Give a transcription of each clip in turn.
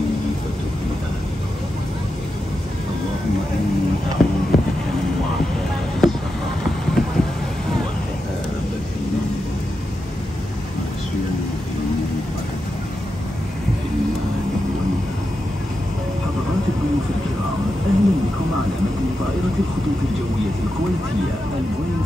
في حضرات الضيوف الكرام أهلا بكم على متن طائرة الخطوط الجوية.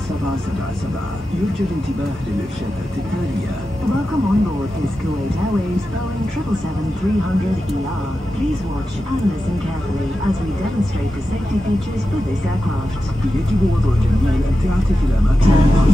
777 يرجى الانتباه للإرشادات التالية Welcome on board this Kuwait Airways Boeing 777-300ER. Please watch and listen carefully as we demonstrate the safety features for this aircraft. يجب وضع جميع الأمتعة في الأماكن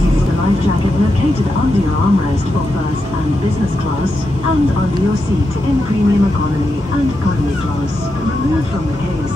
Use the life jacket located under your armrest for first and business class and under your seat in premium economy and economy class. Remove from the case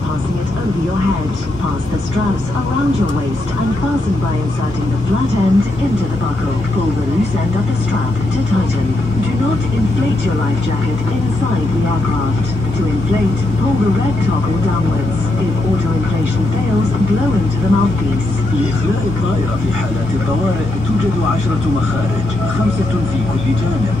passing it over your head. Pass the straps around your waist and fasten by inserting the flat end into the buckle. Pull the loose end of the strap to tighten. Do not inflate your life jacket inside the aircraft. To inflate, pull the red toggle downwards. If auto inflation fails, blow into the mouthpiece. لإخلاء الطائرة في حالات الطوارئ توجد عشرة مخارج خمسة في كل جانب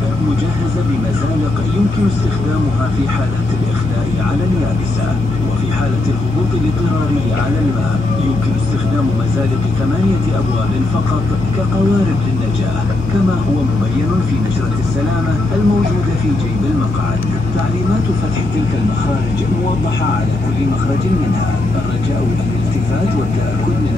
مجهزة بمزالق يمكن استخدامها في حالة الإخلاء على اليابسة وفي حالة الهبوط الاضطراري على الماء. يمكن استخدام مزالق ثمانية أبواب فقط كقوارب للنجاة كما هو مبين في نشرة السلامة الموجودة في جيب المقعد. تعليمات فتح تلك المخارج موضحة على كل مخرج منها. الرجاء بالالتفات والتأكد من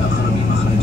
أقرب مخرج.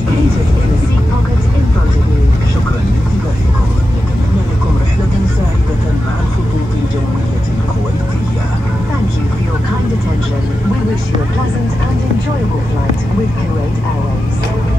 شكرا لانتباهكم. نتمنى لكم رحلة سعيدة مع الخطوط الجوية الكويتية. Thank you for your attention. We wish you a pleasant and enjoyable flight with Kuwait Airways.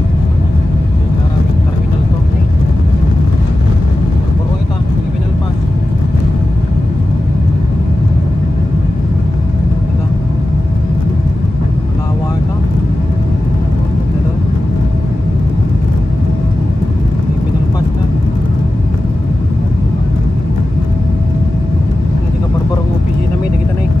borong upi namin nakita na eh.